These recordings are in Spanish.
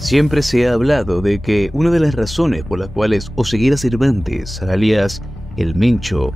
Siempre se ha hablado de que una de las razones por las cuales Oseguera Cervantes, alias El Mencho,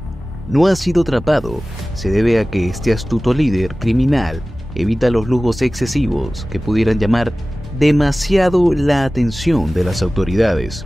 no ha sido atrapado se debe a que este astuto líder criminal evita los lujos excesivos que pudieran llamar demasiado la atención de las autoridades.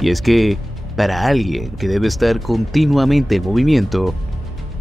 Y es que, para alguien que debe estar continuamente en movimiento,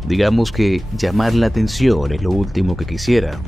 digamos que llamar la atención es lo último que quisiera.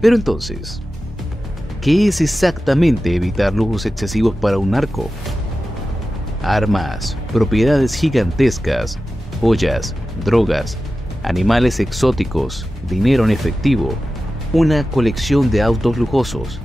Pero entonces, ¿Qué es exactamente evitar lujos excesivos para un narco? Armas, propiedades gigantescas, joyas, drogas, animales exóticos, dinero en efectivo, una colección de autos lujosos.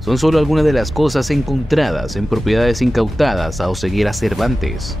Son solo algunas de las cosas encontradas en propiedades incautadas a Oseguera Cervantes.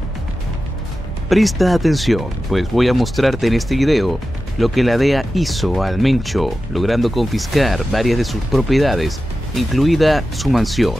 Presta atención, pues voy a mostrarte en este video lo que la DEA hizo al Mencho, logrando confiscar varias de sus propiedades incluida su mansión.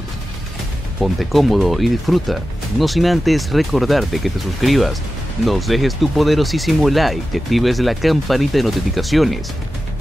Ponte cómodo y disfruta, no sin antes recordarte que te suscribas, nos dejes tu poderosísimo like y actives la campanita de notificaciones.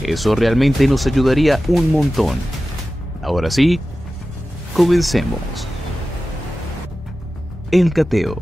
Eso realmente nos ayudaría un montón. Ahora sí, comencemos. El cateo.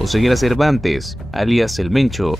Oseguera Cervantes, alias El Mencho,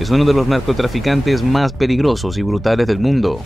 es uno de los narcotraficantes más peligrosos y brutales del mundo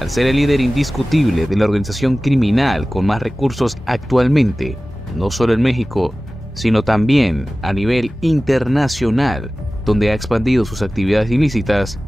al ser el líder indiscutible de la organización criminal con más recursos actualmente, no solo en México, sino también a nivel internacional, donde ha expandido sus actividades ilícitas,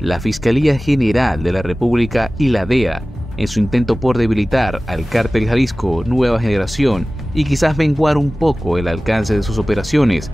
la Fiscalía General de la República y la DEA, en su intento por debilitar al cártel Jalisco Nueva Generación y quizás menguar un poco el alcance de sus operaciones,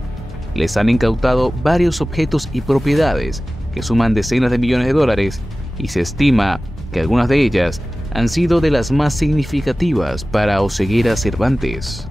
les han incautado varios objetos y propiedades que suman decenas de millones de dólares y se estima algunas de ellas han sido de las más significativas para Oseguera Cervantes.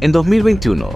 En 2021,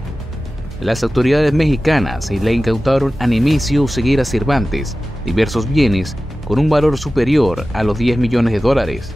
las autoridades mexicanas le incautaron a Nemesio Oseguera Cervantes diversos bienes con un valor superior a los 10 millones de dólares.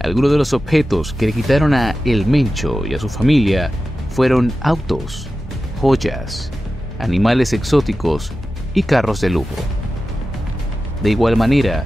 Algunos de los objetos que le quitaron a El Mencho y a su familia fueron autos, joyas, animales exóticos y carros de lujo. De igual manera,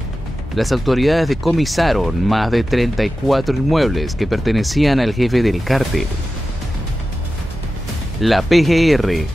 las autoridades decomisaron más de 34 inmuebles que pertenecían al jefe del cártel. La PGR,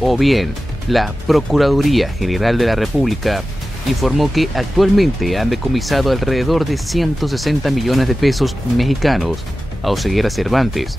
o bien la Procuraduría General de la República, informó que actualmente han decomisado alrededor de 160 millones de pesos mexicanos a Oseguera Cervantes,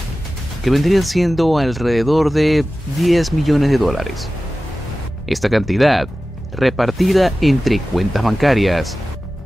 que vendrían siendo alrededor de 10 millones de dólares. Esta cantidad repartida entre cuentas bancarias,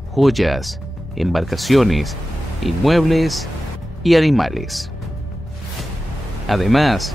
joyas, embarcaciones, inmuebles y animales. Además,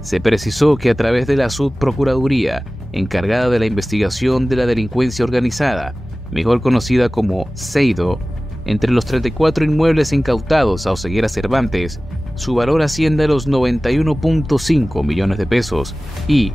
se precisó que a través de la subprocuraduría encargada de la investigación de la delincuencia organizada, mejor conocida como CEIDO, entre los 34 inmuebles incautados a Oseguera Cervantes, su valor asciende a los 91.5 millones de pesos y,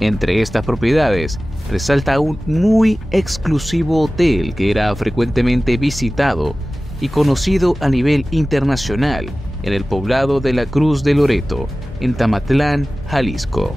entre estas propiedades, resalta un muy exclusivo hotel que era frecuentemente visitado y conocido a nivel internacional en el poblado de la Cruz de Loreto, en Tamatlán, Jalisco.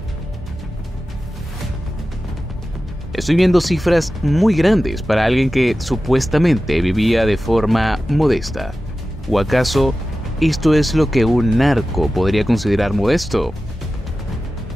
Estoy viendo cifras muy grandes para alguien que supuestamente vivía de forma modesta. ¿O acaso esto es lo que un narco podría considerar modesto?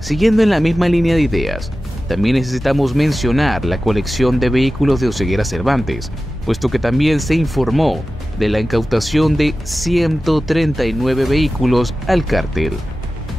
Siguiendo en la misma línea de ideas, también necesitamos mencionar la colección de vehículos de Oseguera Cervantes, puesto que también se informó de la incautación de 139 vehículos al cártel,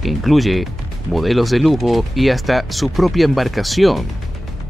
que incluye modelos de lujo y hasta su propia embarcación.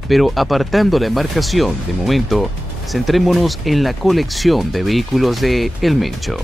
Pero apartando la embarcación de momento, centrémonos en la colección de vehículos de El Mencho.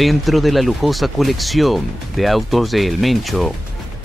Dentro de la lujosa colección de autos de El Mencho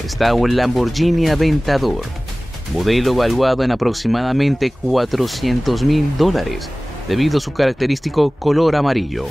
está un Lamborghini Aventador, modelo evaluado en aproximadamente 400 mil dólares debido a su característico color amarillo,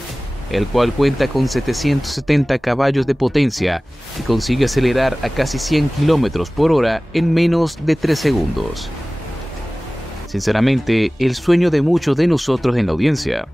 el cual cuenta con 770 caballos de potencia y consigue acelerar a casi 100 kilómetros por hora en menos de 3 segundos. Sinceramente, el sueño de muchos de nosotros en la audiencia.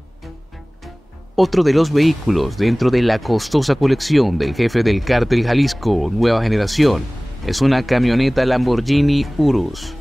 Otro de los vehículos dentro de la costosa colección del jefe del cártel Jalisco Nueva Generación es una camioneta Lamborghini Urus.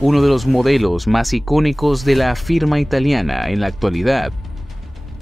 uno de los modelos más icónicos de la firma italiana en la actualidad,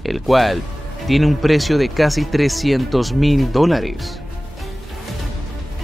el cual tiene un precio de casi 300 mil dólares.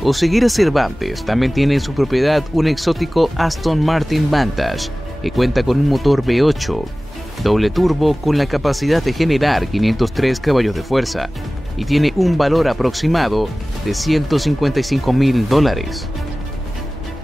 Oseguera Cervantes también tiene en su propiedad un exótico Aston Martin Vantage que cuenta con un motor V8 doble turbo con la capacidad de generar 503 caballos de fuerza y tiene un valor aproximado de 155 mil dólares.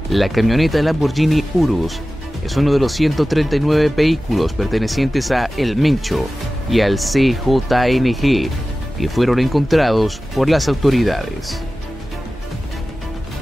La camioneta Lamborghini Urus es uno de los 139 vehículos pertenecientes a El Mencho y al CJNG que fueron encontrados por las autoridades.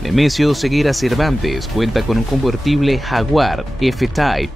Nemesio Seguera Cervantes cuenta con un convertible Jaguar F-Type,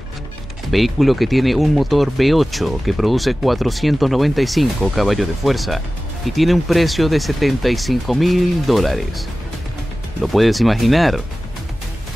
vehículo que tiene un motor V8 que produce 495 caballos de fuerza y tiene un precio de 75 mil dólares. ¿Lo puedes imaginar?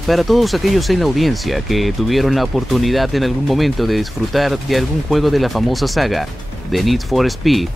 Para todos aquellos en la audiencia que tuvieron la oportunidad en algún momento de disfrutar de algún juego de la famosa saga de Need for Speed,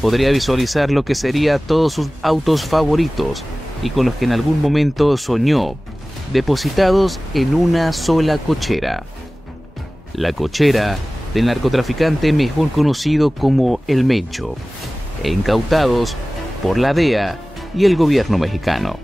podría visualizar lo que sería todos sus autos favoritos y con los que en algún momento soñó, depositados en una sola cochera. La cochera del narcotraficante mejor conocido como El Mencho, incautados por la DEA y el gobierno mexicano.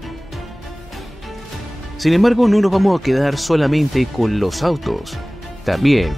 Sin embargo, no nos vamos a quedar solamente con los autos. También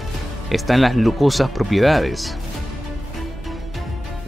están las lujosas propiedades.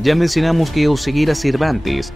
Ya mencionamos que Oseguera Cervantes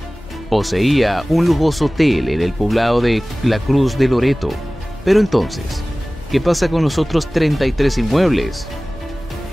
poseía un lujoso hotel en el poblado de La Cruz de Loreto. Pero entonces, ¿qué pasa con los otros 33 inmuebles?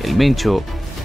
El Mencho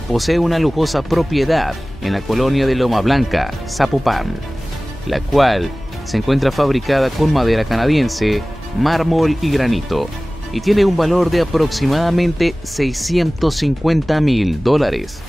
posee una lujosa propiedad en la colonia de Loma Blanca, Zapopan, la cual se encuentra fabricada con madera canadiense mármol y granito, y tiene un valor de aproximadamente 650 mil dólares.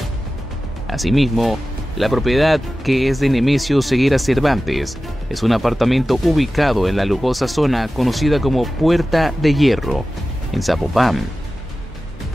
Asimismo, la propiedad que es de Nemesio Seguera Cervantes es un apartamento ubicado en la lujosa zona conocida como Puerta de Hierro, en Zapopan.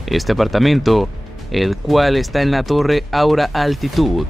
Este apartamento, el cual está en la torre Aura Altitud,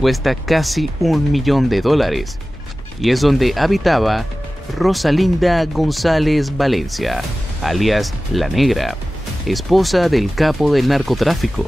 cuesta casi un millón de dólares y es donde habitaba Rosalinda González Valencia, alias La Negra, esposa del capo del narcotráfico.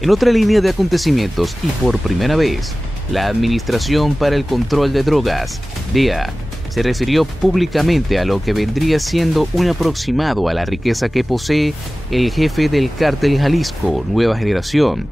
En otra línea de acontecimientos y por primera vez, la Administración para el Control de Drogas, DEA, se refirió públicamente a lo que vendría siendo un aproximado a la riqueza que posee el jefe del cártel Jalisco Nueva Generación,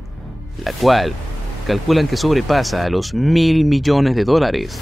la cual calculan que sobrepasa a los mil millones de dólares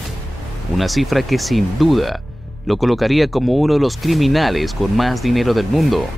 una cifra que sin duda lo colocaría como uno de los criminales con más dinero del mundo.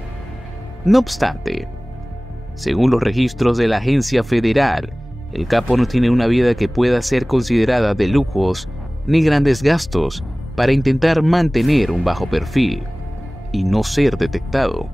No obstante, según los registros de la agencia federal, el capo no tiene una vida que pueda ser considerada de lujos ni grandes gastos para intentar mantener un bajo perfil y no ser detectado.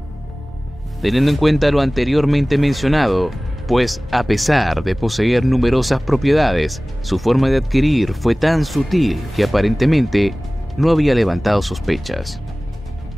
Teniendo en cuenta lo anteriormente mencionado, pues a pesar de poseer numerosas propiedades, su forma de adquirir fue tan sutil que aparentemente no había levantado sospechas.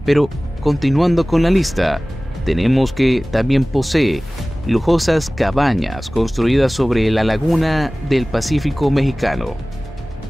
Pero continuando con la lista, tenemos que también posee lujosas cabañas construidas sobre la laguna del Pacífico mexicano,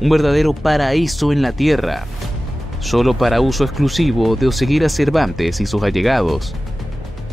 un verdadero paraíso en la tierra, solo para uso exclusivo de Oseguera Cervantes y sus allegados.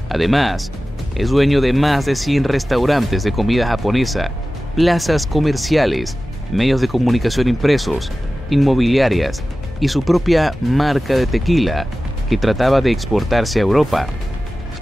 Además, es dueño de más de 100 restaurantes de comida japonesa, plazas comerciales, medios de comunicación impresos, inmobiliarias y su propia marca de tequila que trataba de exportarse a Europa,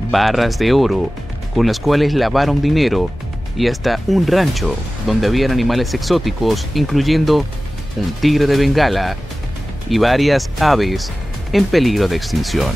barras de oro con las cuales lavaron dinero y hasta un rancho donde habían animales exóticos incluyendo un tigre de Bengala y varias aves en peligro de extinción.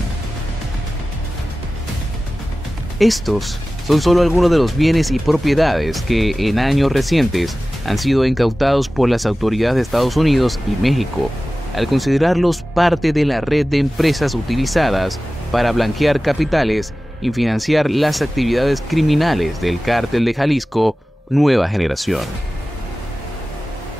Estos son solo algunos de los bienes y propiedades que en años recientes han sido incautados por las autoridades de Estados Unidos y México, al considerarlos parte de la red de empresas utilizadas para blanquear capitales y financiar las actividades criminales del cártel de Jalisco Nueva Generación.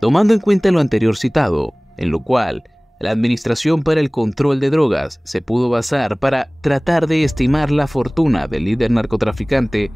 Tomando en cuenta lo anterior citado, en lo cual la Administración para el Control de Drogas se pudo basar para tratar de estimar la fortuna del líder narcotraficante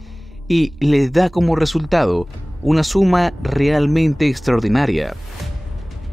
y le da como resultado una suma realmente extraordinaria.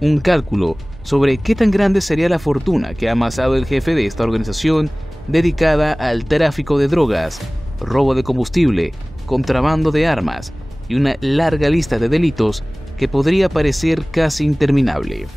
Un cálculo sobre qué tan grande sería la fortuna que ha amasado el jefe de esta organización dedicada al tráfico de drogas, robo de combustible, contrabando de armas y una larga lista de delitos que podría parecer casi interminable.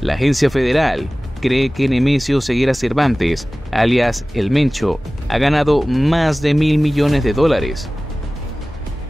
La agencia federal cree que Nemesio Ceguera Cervantes, alias El Mencho, ha ganado más de mil millones de dólares.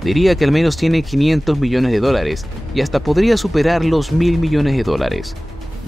Diría que al menos tiene 500 millones de dólares y hasta podría superar los mil millones de dólares,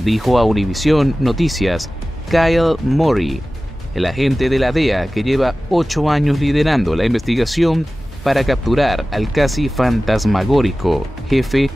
dijo a Univision Noticias Kyle Murray, el agente de la DEA que lleva ocho años liderando la investigación para capturar al casi fantasmagórico jefe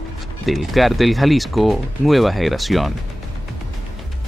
del cártel Jalisco Nueva Generación.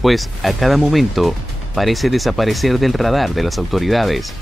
Pues a cada momento parece desaparecer del radar de las autoridades.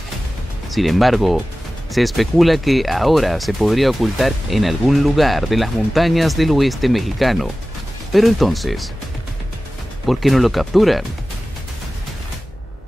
Sin embargo, se especula que ahora se podría ocultar en algún lugar de las montañas del oeste mexicano. Pero entonces, ¿por qué no lo capturan?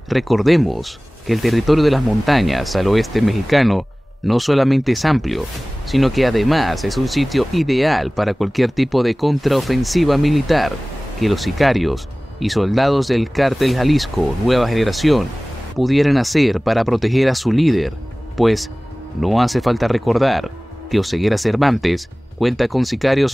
Recordemos que el territorio de las montañas al oeste mexicano no solamente es amplio, sino que además es un sitio ideal para cualquier tipo de contraofensiva militar que los sicarios y soldados del cártel Jalisco Nueva Generación pudieran hacer para proteger a su líder, pues no hace falta recordar que Oseguera Cervantes cuenta con sicarios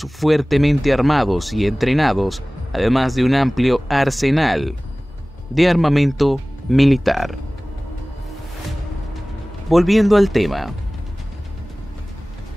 fuertemente armados y entrenados, además de un amplio arsenal de armamento militar. Volviendo al tema,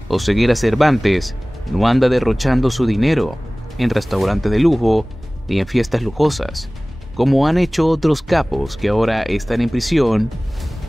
Oseguera Cervantes no anda derrochando su dinero en restaurantes de lujo ni en fiestas lujosas, como han hecho otros capos que ahora están en prisión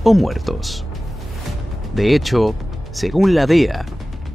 o muertos. De hecho, según la DEA,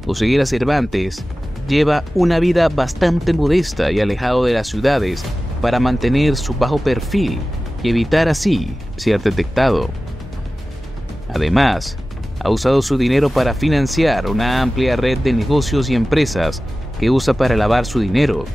Oseguera Cervantes lleva una vida bastante modesta y alejado de las ciudades para mantener su bajo perfil y evitar así ser detectado. Además, ha usado su dinero para financiar una amplia red de negocios y empresas que usa para lavar su dinero.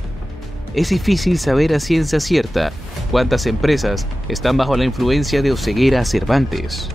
Es difícil saber a ciencia cierta cuántas empresas están bajo la influencia de Oseguera Cervantes.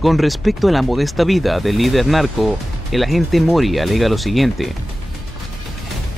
Con respecto a la modesta vida del líder narco, el agente Mori alega lo siguiente.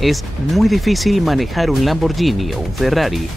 Es muy difícil manejar un Lamborghini o un Ferrari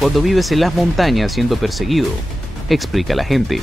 cuando vives en las montañas siendo perseguido, explica la gente,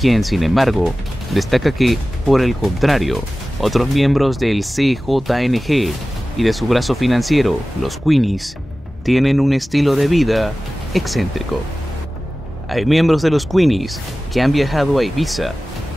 quien sin embargo destaca que, por el contrario, otros miembros del CJNG y de su brazo financiero, los Queenies, tienen un estilo de vida excéntrico. Hay miembros de los Queenies que han viajado a Ibiza,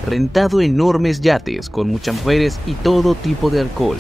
rentado enormes yates con muchas mujeres y todo tipo de alcohol,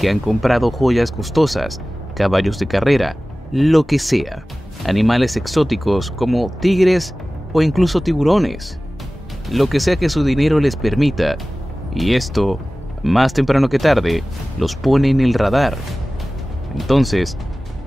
que han comprado joyas costosas, caballos de carrera, lo que sea, animales exóticos como tigres o incluso tiburones, lo que sea que su dinero les permita, y esto, más temprano que tarde, los pone en el radar. Entonces,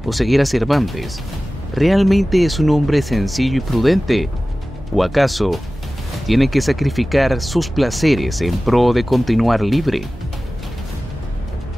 a Cervantes realmente es un hombre sencillo y prudente, o acaso tiene que sacrificar sus placeres en pro de continuar libre.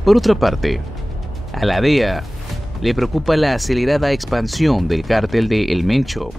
Por otra parte, a la DEA le preocupa la acelerada expansión del cártel de El Mencho,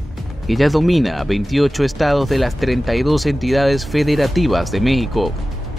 que ya domina 28 estados de las 32 entidades federativas de México,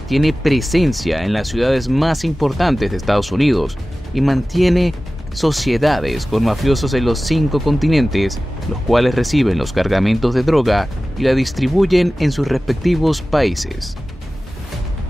tiene presencia en las ciudades más importantes de Estados Unidos y mantiene sociedades con mafiosos en los cinco continentes, los cuales reciben los cargamentos de droga y la distribuyen en sus respectivos países.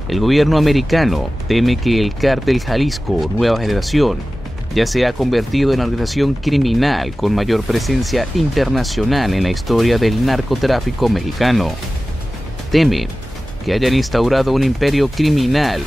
El gobierno americano teme que el cártel Jalisco Nueva Generación ya se ha convertido en la organización criminal con mayor presencia internacional en la historia del narcotráfico mexicano. Temen que hayan instaurado un imperio criminal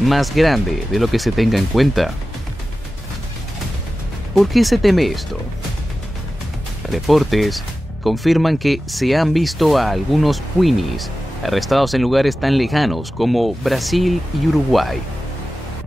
más grande de lo que se tenga en cuenta. ¿Por qué se teme esto? Reportes confirman que se han visto a algunos Queenies arrestados en lugares tan lejanos como Brasil y Uruguay.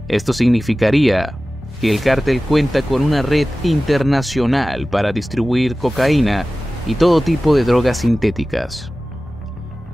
Esto significaría que el cártel cuenta con una red internacional para distribuir cocaína y todo tipo de drogas sintéticas.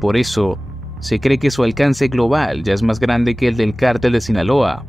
Por eso, se cree que su alcance global ya es más grande que el del cártel de Sinaloa.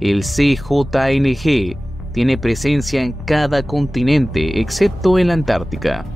El CJNG tiene presencia en cada continente excepto en la Antártica.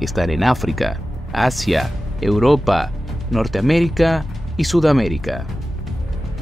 Están en África, Asia, Europa, Norteamérica y Sudamérica.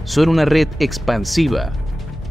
Son una red expansiva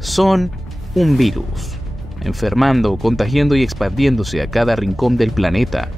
son un virus, enfermando, contagiando y expandiéndose a cada rincón del planeta.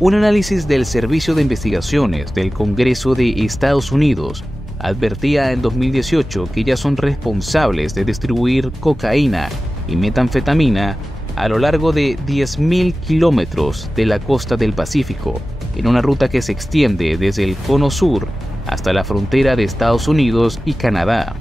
Un análisis del Servicio de Investigaciones del Congreso de Estados Unidos advertía en 2018 que ya son responsables de distribuir cocaína y metanfetamina a lo largo de 10.000 kilómetros de la costa del Pacífico, en una ruta que se extiende desde el cono sur hasta la frontera de Estados Unidos y Canadá.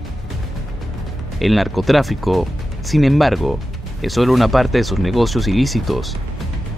El narcotráfico, sin embargo, es solo una parte de sus negocios ilícitos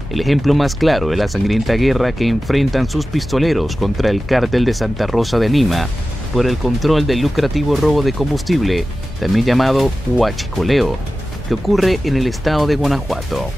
el ejemplo más claro es la sangrienta guerra que enfrentan sus pistoleros contra el cártel de Santa Rosa de Lima por el control del lucrativo robo de combustible, también llamado huachicoleo, que ocurre en el estado de Guanajuato.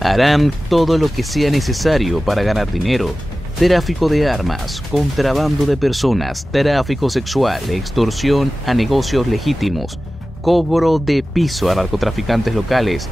Harán todo lo que sea necesario para ganar dinero. Tráfico de armas, contrabando de personas, tráfico sexual, extorsión a negocios legítimos, cobro de piso a narcotraficantes locales,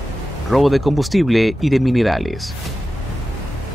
robo de combustible y de minerales.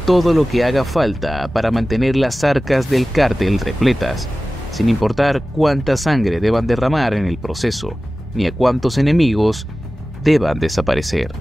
Todo lo que haga falta para mantener las arcas del cártel repletas, sin importar cuánta sangre deban derramar en el proceso, ni a cuántos enemigos deban desaparecer.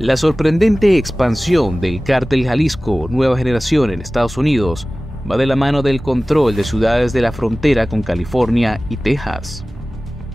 La sorprendente expansión del cártel Jalisco Nueva Generación en Estados Unidos va de la mano del control de ciudades de la frontera con California y Texas,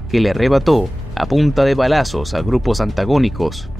que le arrebató a punta de balazos a grupos antagónicos.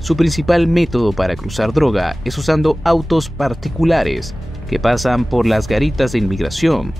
Su principal método para cruzar droga es usando autos particulares que pasan por las garitas de inmigración,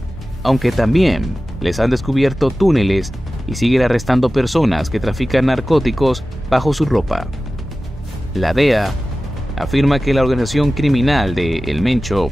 aunque también les han descubierto túneles y siguen arrestando personas que trafican narcóticos bajo su ropa. La DEA afirma que la organización criminal de El Mencho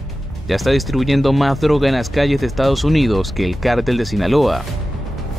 ya está distribuyendo más droga en las calles de Estados Unidos que el cártel de Sinaloa,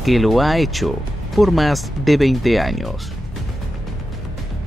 que lo ha hecho por más de 20 años.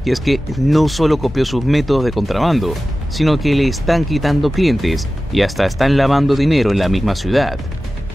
Y es que no solo copió sus métodos de contrabando, sino que le están quitando clientes y hasta están lavando dinero en la misma ciudad,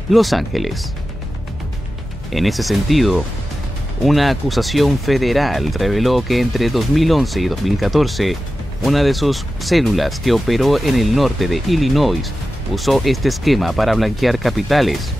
Los Ángeles. En ese sentido, una acusación federal reveló que entre 2011 y 2014, una de sus células que operó en el norte de Illinois usó este esquema para blanquear capitales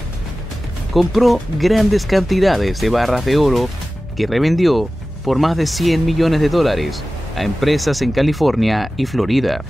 compró grandes cantidades de barras de oro que revendió por más de 100 millones de dólares a empresas en California y Florida.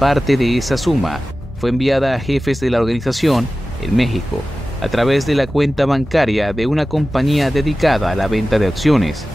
Parte de esa suma fue enviada a jefes de la organización en México a través de la cuenta bancaria de una compañía dedicada a la venta de acciones.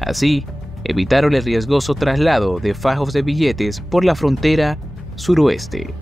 Así, evitaron el riesgoso traslado de fajos de billetes por la frontera suroeste.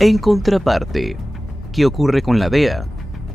En contraparte, ¿qué ocurre con la DEA?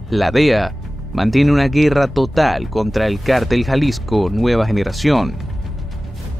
La DEA mantiene una guerra total contra el cártel Jalisco Nueva Generación.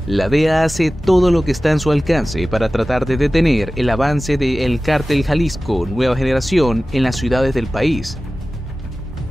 La DEA hace todo lo que está en su alcance para tratar de detener el avance del cártel Jalisco Nueva Generación en las ciudades del país.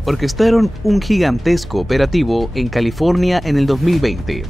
Orquestaron un gigantesco operativo en California en el 2020,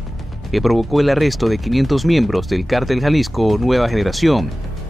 que provocó el arresto de 500 miembros del cártel Jalisco Nueva Generación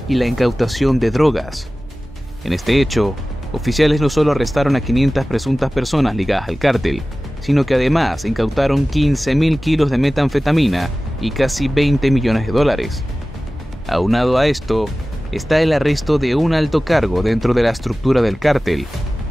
y la incautación de drogas. En este hecho, oficiales no solo arrestaron a 500 presuntas personas ligadas al cártel, sino que además incautaron 15.000 kilos de metanfetamina y casi 20 millones de dólares. Aunado a esto, está el arresto de un alto cargo dentro de la estructura del cártel,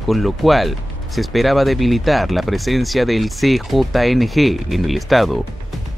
con lo cual se esperaba debilitar la presencia del CJNG en el estado,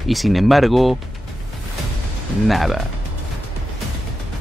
y sin embargo, nada.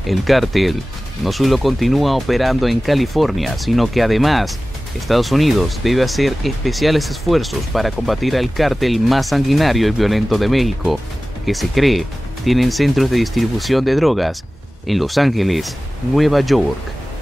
El cártel no solo continúa operando en California, sino que además Estados Unidos debe hacer especiales esfuerzos para combatir al cártel más sanguinario y violento de México, que se cree tienen centros de distribución de drogas en Los Ángeles, Nueva York,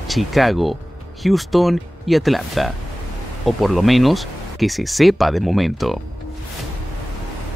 Chicago, Houston y Atlanta, o por lo menos que se sepa de momento.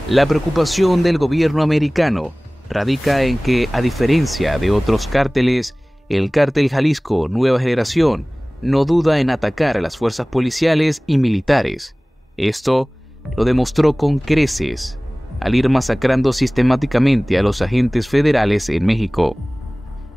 La preocupación del gobierno americano radica en que, a diferencia de otros cárteles, el cártel Jalisco Nueva Generación no duda en atacar a las fuerzas policiales y militares. Esto lo demostró con creces al ir masacrando sistemáticamente a los agentes federales en México,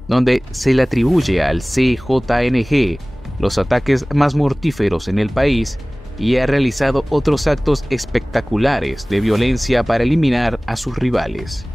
donde se le atribuye al CJNG los ataques más mortíferos en el país y ha realizado otros actos espectaculares de violencia para eliminar a sus rivales.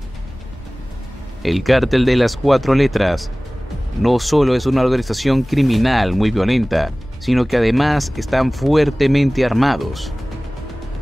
El cártel de las cuatro letras no solo es una organización criminal muy violenta, sino que además están fuertemente armados.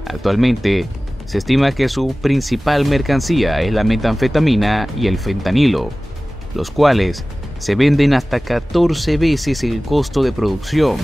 Actualmente, se estima que su principal mercancía es la metanfetamina y el fentanilo, los cuales se venden hasta 14 veces el costo de producción,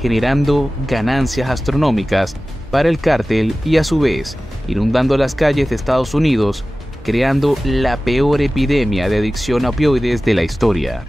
generando ganancias astronómicas para el cártel y a su vez inundando las calles de Estados Unidos, creando la peor epidemia de adicción a opioides de la historia,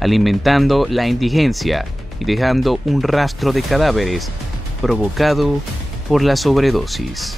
alimentando la indigencia y dejando un rastro de cadáveres provocado por la sobredosis.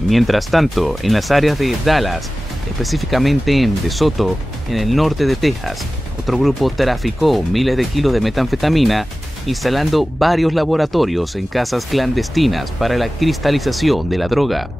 Mientras tanto, en las áreas de Dallas, específicamente en DeSoto, en el norte de Texas, otro grupo traficó miles de kilos de metanfetamina instalando varios laboratorios en casas clandestinas para la cristalización de la droga.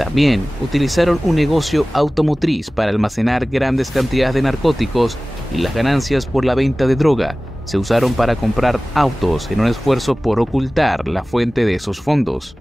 También utilizaron un negocio automotriz para almacenar grandes cantidades de narcóticos y las ganancias por la venta de droga se usaron para comprar autos en un esfuerzo por ocultar la fuente de esos fondos,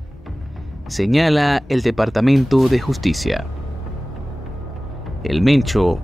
señala el Departamento de Justicia. El Mencho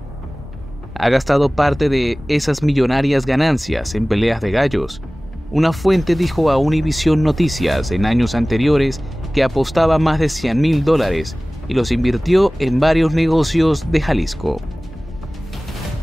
ha gastado parte de esas millonarias ganancias en peleas de gallos. Una fuente dijo a Univision Noticias en años anteriores que apostaba más de 100 mil dólares y los invirtió en varios negocios de Jalisco.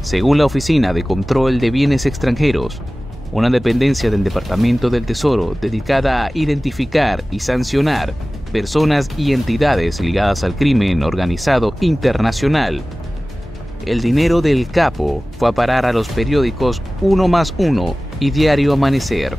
Según la Oficina de Control de Bienes Extranjeros, una dependencia del Departamento del Tesoro dedicada a identificar y sancionar personas y entidades ligadas al crimen organizado internacional, el dinero del capo fue a parar a los periódicos Uno más Uno y Diario Amanecer.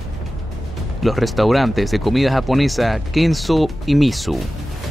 Los restaurantes de comida japonesa Kenzo y Misu,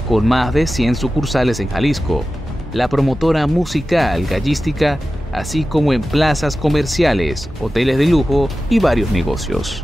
con más de 100 sucursales en Jalisco, la promotora musical Gallística, así como en plazas comerciales, hoteles de lujo y varios negocios.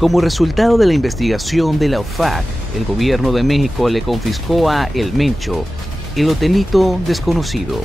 Como resultado de la investigación de la OFAC, el gobierno de México le confiscó a El Mencho el Hotelito Desconocido,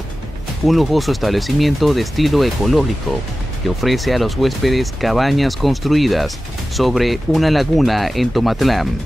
un lujoso establecimiento de estilo ecológico que ofrece a los huéspedes cabañas construidas sobre una laguna en Tomatlán.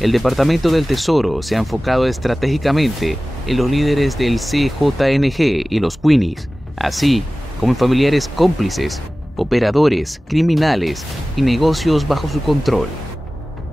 El Departamento del Tesoro se ha enfocado estratégicamente en los líderes del CJNG y los Queenies, así como en familiares cómplices operadores, criminales y negocios bajo su control,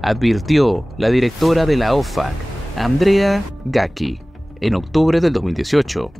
advirtió la directora de la OFAC, Andrea Gaki, en octubre del 2018,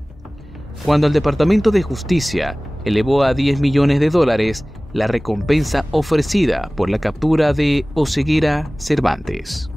cuando el Departamento de Justicia elevó a 10 millones de dólares la recompensa ofrecida por la captura de Oseguera Cervantes.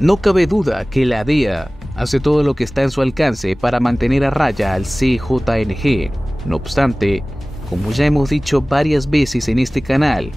No cabe duda que la DEA hace todo lo que está en su alcance para mantener a raya al CJNG. No obstante, como ya hemos dicho varias veces en este canal,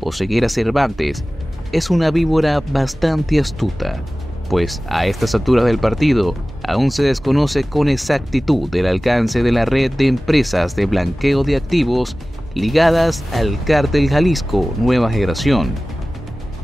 Oseguera Cervantes es una víbora bastante astuta, pues a estas alturas del partido aún se desconoce con exactitud el alcance de la red de empresas de blanqueo de activos ligadas al cártel Jalisco Nueva Generación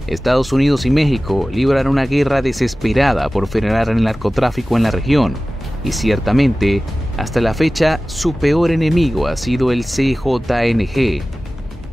Estados Unidos y México libran una guerra desesperada por frenar el narcotráfico en la región, y ciertamente, hasta la fecha, su peor enemigo ha sido el CJNG,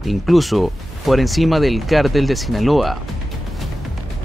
incluso por encima del cártel de Sinaloa.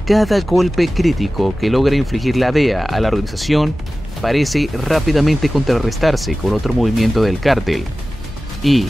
Cada golpe crítico que logra infligir la DEA a la organización parece rápidamente contrarrestarse con otro movimiento del cártel. Y,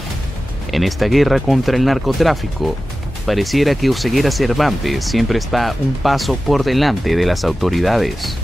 en esta guerra contra el narcotráfico, pareciera que Oseguera Cervantes siempre está un paso por delante de las autoridades.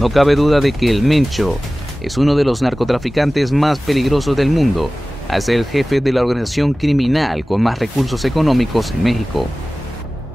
No cabe duda de que el Mencho es uno de los narcotraficantes más peligrosos del mundo, al ser el jefe de la organización criminal con más recursos económicos en México.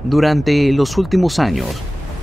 Durante los últimos años,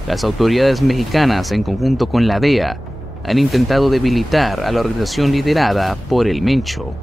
las autoridades mexicanas en conjunto con la DEA han intentado debilitar a la organización liderada por el Mencho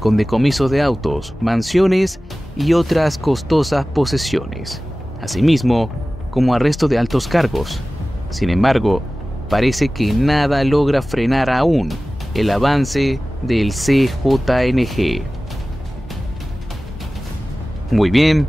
con decomisos de autos, mansiones y otras costosas posesiones, asimismo como arresto de altos cargos. Sin embargo, parece que nada logra frenar aún el avance del CJNG. Muy bien,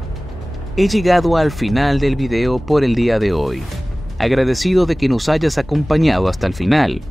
he llegado al final del video por el día de hoy. Agradecido de que nos hayas acompañado hasta el final.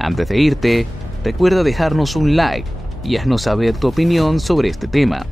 Antes de irte, recuerda dejarnos un like y haznos saber tu opinión sobre este tema.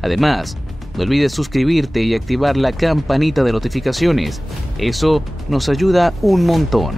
Además, No olvides suscribirte y activar la campanita de notificaciones. Eso nos ayuda un montón.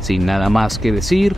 Sin nada más que decir,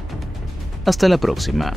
hasta la próxima.